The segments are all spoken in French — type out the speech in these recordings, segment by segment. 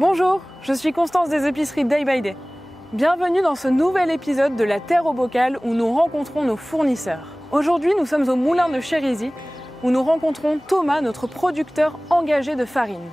Bonjour, je suis Constance des épiceries Day by Day. Bienvenue dans ce nouvel épisode de la Terre au bocal où nous rencontrons nos fournisseurs. Aujourd'hui, nous sommes au moulin de Chérizy où nous rencontrons Thomas, notre producteur engagé de farine.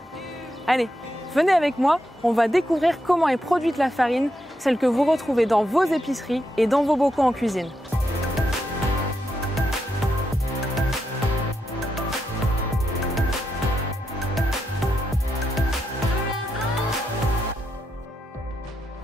Allez, venez avec moi, on va découvrir comment est produite la farine, celle que vous retrouvez dans vos épiceries et dans vos bocaux en cuisine.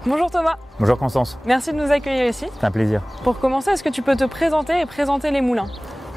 Bonjour Thomas. Bonjour Constance. Merci de nous accueillir ici. C'est un plaisir. Pour commencer, est-ce que tu peux te présenter et présenter les moulins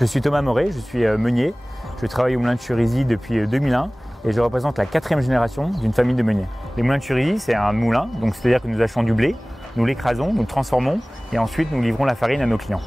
Je suis Thomas Moret, je suis euh, meunier. Je travaille au moulin de Churizy depuis 2001 euh, et je représente la quatrième génération d'une famille de meuniers. Les moulins de Churizy, c'est un moulin, donc c'est-à-dire que nous achetons du blé, nous l'écrasons, nous le transformons et ensuite nous livrons la farine à nos clients.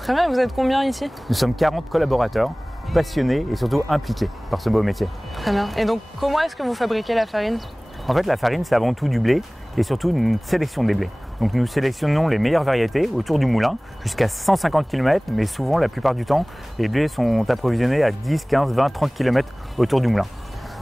Très bien, vous êtes combien ici Nous sommes 40 collaborateurs, passionnés et surtout impliqués par ce beau métier. Très bien. Et donc comment est-ce que vous fabriquez la farine En fait, la farine, c'est avant tout du blé et surtout une sélection des blés. Donc nous sélectionnons les meilleures variétés autour du moulin, jusqu'à 150 km, mais souvent la plupart du temps, les blés sont approvisionnés à 10, 15, 20, 30 km autour du moulin.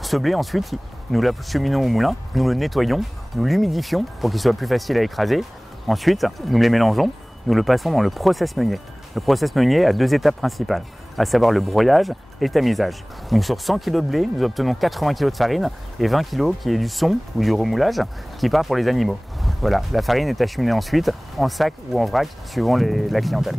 Ce blé ensuite, nous l'acheminons au moulin, nous le nettoyons, nous l'humidifions pour qu'il soit plus facile à écraser. Ensuite, nous les mélangeons, nous le passons dans le process meunier. Le process meunier a deux étapes principales à savoir le broyage et le tamisage. Donc sur 100 kg de blé, nous obtenons 80 kg de farine et 20 kg qui est du son ou du remoulage qui part pour les animaux. Voilà, la farine est acheminée ensuite en sac ou en vrac suivant la clientèle.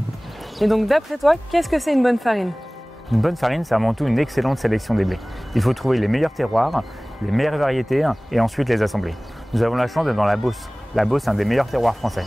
Et donc d'après toi, qu'est-ce que c'est une bonne farine? Une bonne farine, c'est avant tout une excellente sélection des blés. Il faut trouver les meilleurs terroirs, les meilleures variétés et ensuite les assembler. Nous avons la chance d'être dans la Beauce. La Beauce est un des meilleurs terroirs français.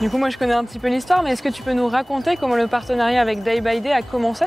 Du coup, moi je connais un petit peu l'histoire, mais est-ce que tu peux nous raconter comment le partenariat avec Day by Day a commencé?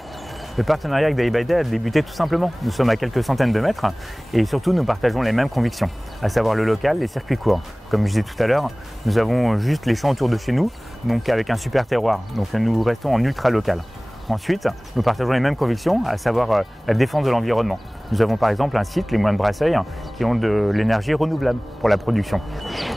Le partenariat avec Day by a débuté tout simplement. Nous sommes à quelques centaines de mètres et surtout nous partageons les mêmes convictions, à savoir le local, les circuits courts. Comme je disais tout à l'heure, nous avons juste les champs autour de chez nous, donc avec un super terroir. Donc nous restons en ultra local. Ensuite, nous partageons les mêmes convictions, à savoir euh, la défense de l'environnement. Nous avons par exemple un site, les Moulins de Brasseille, qui ont de l'énergie renouvelable pour la production.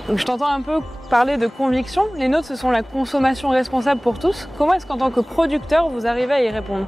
Donc je t'entends un peu parler de convictions. Les nôtres, ce sont la consommation responsable pour tous. Comment est-ce qu'en tant que producteur, vous arrivez à y répondre?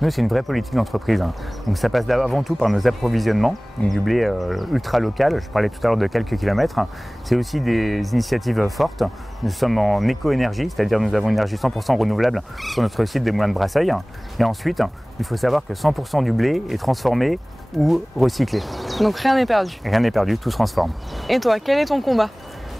Nous, c'est une vraie politique d'entreprise. Hein. Donc ça passe avant tout par nos approvisionnements, donc du blé euh, ultra local. Je parlais tout à l'heure de quelques kilomètres. C'est aussi des initiatives fortes. Nous sommes en éco-énergie, c'est-à-dire nous avons une énergie 100% renouvelable sur notre site des Moulins de Brasseille. Et ensuite, il faut savoir que 100% du blé est transformé ou recyclé. Donc rien n'est perdu Rien n'est perdu, tout se transforme. Et toi, quel est ton combat?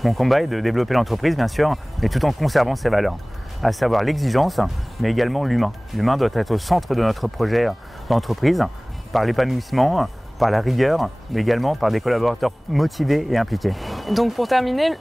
Mon combat est de développer l'entreprise, bien sûr, mais tout en conservant ses valeurs à savoir l'exigence, mais également l'humain. L'humain doit être au centre de notre projet d'entreprise, par l'épanouissement, par la rigueur, mais également par des collaborateurs motivés et impliqués. Donc pour terminer,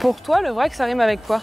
pour toi, le VRAC, ça rime avec quoi?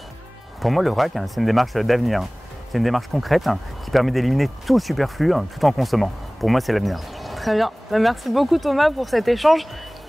Pour moi, le VRAC, c'est une démarche d'avenir. C'est une démarche concrète qui permet d'éliminer tout le superflu tout en consommant. Pour moi, c'est l'avenir. Très bien. Bah, merci beaucoup Thomas pour cet échange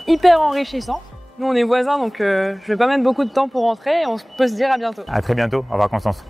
hyper enrichissant. Nous, on est voisins, donc euh, je ne vais pas mettre beaucoup de temps pour rentrer et on peut se dire à bientôt. À très bientôt. Au revoir Constance.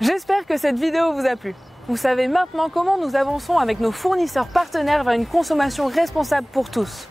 J'espère que cette vidéo vous a plu. Vous savez maintenant comment nous avançons avec nos fournisseurs partenaires vers une consommation responsable pour tous.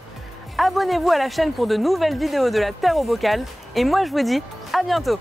Abonnez-vous à la chaîne pour de nouvelles vidéos de la Terre au bocal et moi je vous dis à bientôt